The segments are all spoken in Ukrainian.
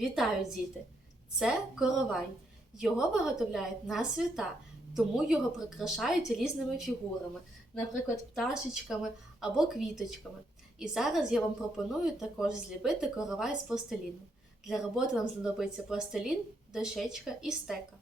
Вітаю, діти! Це коровай. Його виготовляють на свята, тому його прикрашають різними фігурами, наприклад, пташечками або квіточками. І зараз я вам пропоную також зліпити коровай з пластиліну. Для роботи нам знадобиться пластилін, дощечка і стека.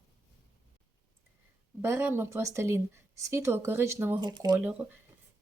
Беремо пластилін світло-коричневого кольору,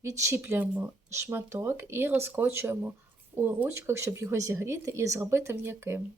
відчіплюємо шматок і розкочуємо у ручках, щоб його зігріти і зробити м'яким.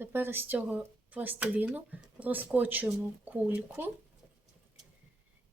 Тепер з цього пластиліну розкочуємо кульку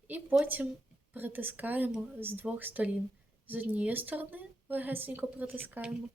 і потім притискаємо з двох сторін. З однієї сторони легесенько притискаємо,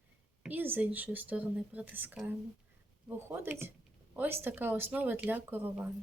і з іншої сторони притискаємо. Виходить ось така основа для короваю.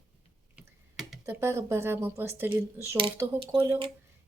Тепер беремо пластилін жовтого кольору,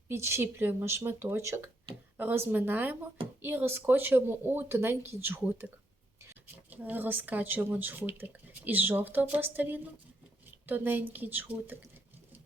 відчіплюємо шматочок, розминаємо і розкочуємо у тоненький джгутик. Розкачуємо джгутик із жовтого пластиліну, тоненький джгутик,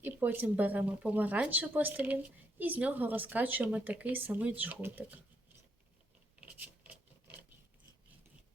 і потім беремо помаранчевий пластилін і з нього розкачуємо такий самий джгутик.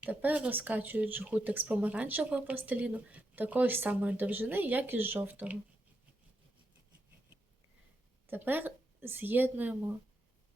Тепер розкачую джгутик з помаранчевого пластиліну такої самої довжини, як і з жовтого. Тепер з'єднуємо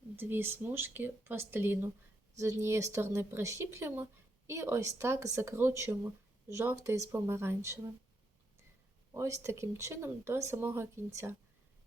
дві смужки пластиліну. З однієї сторони прищіплюємо і ось так закручуємо жовтий з помаранчевим. Ось таким чином до самого кінця.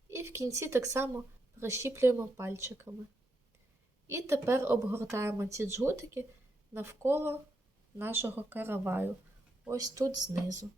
І в кінці так само прищіплюємо пальчиками. І тепер обгортаємо ці джгутики навколо нашого караваю. Ось тут знизу.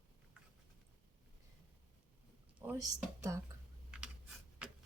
Ось так.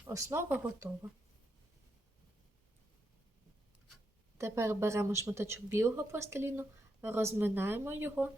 Основа готова. Тепер беремо шматочок білого пластиліну, розминаємо його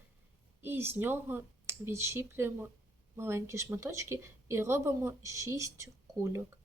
і з нього відщіплюємо маленькі шматочки і робимо 6 кульок.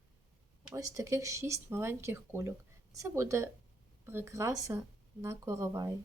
Ось таких 6 маленьких кульок. Це буде прикраса на коровай.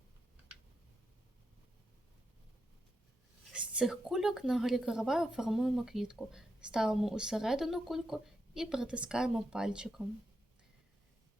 З цих кульок на горі короваю формуємо квітку, ставимо усередину кульку і притискаємо пальчиком.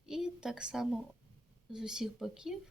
І так само з усіх боків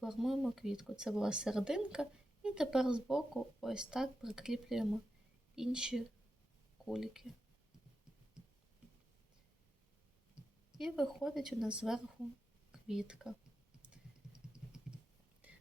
формуємо квітку. Це була серединка, і тепер збоку ось так прикріплюємо інші кульки. І виходить у нас зверху квітка.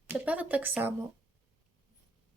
Тепер так само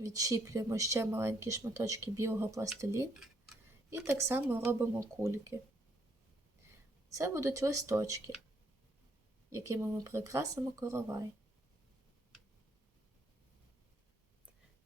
відчіплюємо ще маленькі шматочки білого пластиліну і так само робимо кульки. Це будуть листочки, якими ми прикрасимо коровай.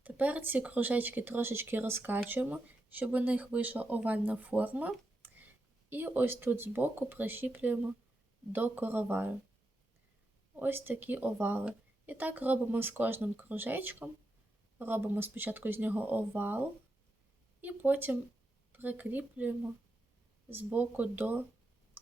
Тепер ці кружечки трошечки розкачуємо, щоб у них вийшла овальна форма. І ось тут збоку прищіплюємо до короваю. Ось такі овали. І так робимо з кожним кружечком. Робимо спочатку з нього овал, і потім прикріплюємо збоку до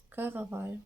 караваю.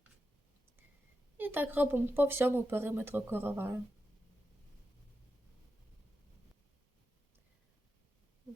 І так робимо по всьому периметру короваю.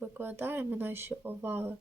Викладаємо наші овали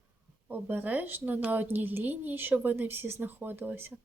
обережно на одній лінії, щоб вони всі знаходилися,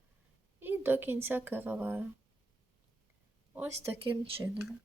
і до кінця караваю. Ось таким чином.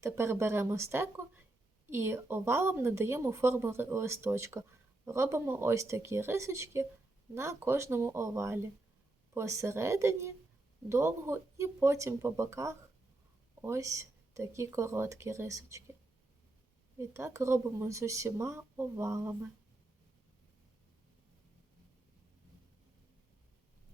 Тепер беремо стеку і овалом надаємо форму листочка. Робимо ось такі рисочки на кожному овалі. Посередині довго і потім по боках ось такі короткі рисочки. І так робимо з усіма овалами.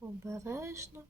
Обережно,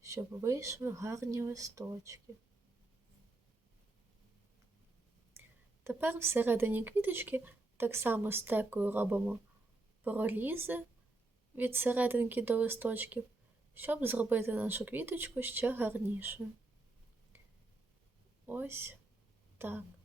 щоб вийшли гарні листочки. Тепер всередині квіточки так само стекою робимо пролізи від серединки до листочків, щоб зробити нашу квіточку ще гарнішою. Ось так.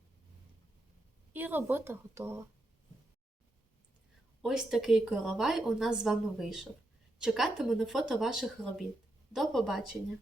І робота готова. Ось такий коровай у нас з вами вийшов. Чекатиму на фото ваших робіт. До побачення!